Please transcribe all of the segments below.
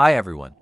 Hi everyone.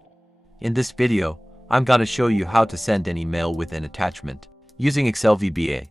In this video, I'm gonna show you how to send an email with an attachment using Excel VBA.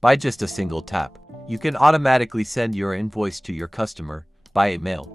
By just a single tap, you can automatically send your invoice to your customer by email.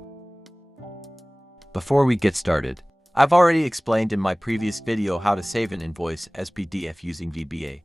Before we get started, I've already explained in my previous video how to save an invoice as PDF using VBA.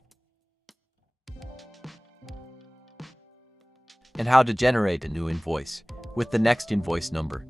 And how to generate a new invoice with the next invoice number.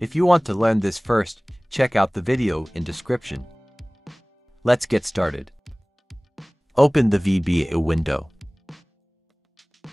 If you want to learn this first, check out the video in description. Let's get started. Open the VBA window.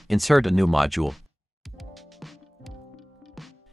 Insert a new module.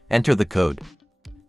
Enter the code.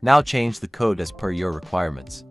Now change the code as per your requirements.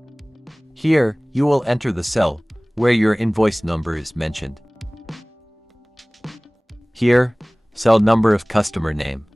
Here, you will enter the cell where your invoice number is mentioned. Here, cell number of customer name.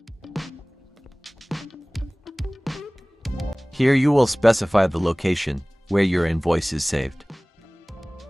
Here you will specify the location where your invoice is saved.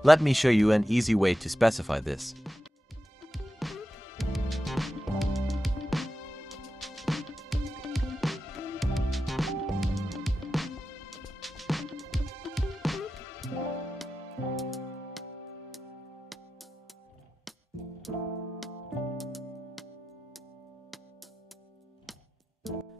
Let me show you an easy way to specify this.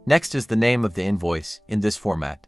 Next is the name of the invoice in this format.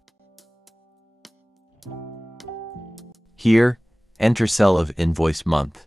Here, enter cell of invoice month.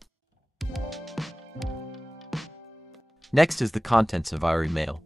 Next is the contents of our email.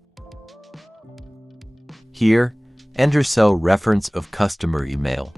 Here, enter cell reference of customer email.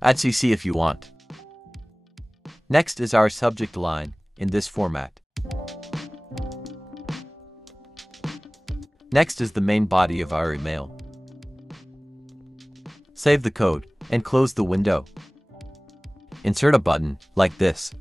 Add CC if you want. Next is our subject line in this format. Next is the main body of our email. Save the code and close the window. Insert a button like this.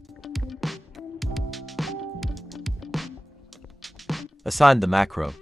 Assign the macro.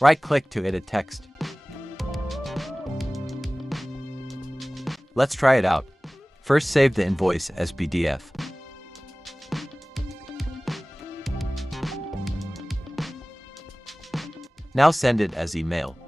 Right-click to edit text. Let's try it out. First save the invoice as PDF. Now send it as email.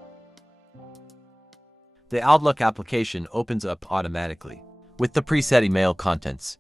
The Outlook application opens up automatically with the preset email contents.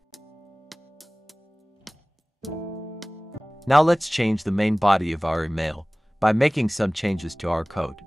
Now let's change the main body of our email by making some changes to our code.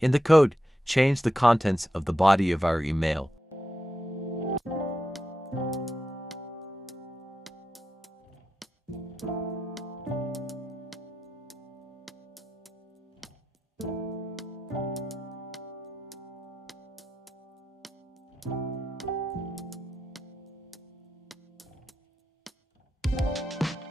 In the code, change the contents of the body of our email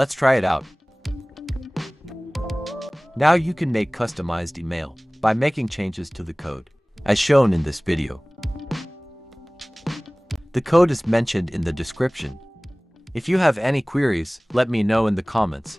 Let's try it out. Now you can make customized email by making changes to the code, as shown in this video. The code is mentioned in the description. If you have any queries, let me know in the comments.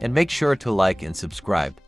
And make sure to like and subscribe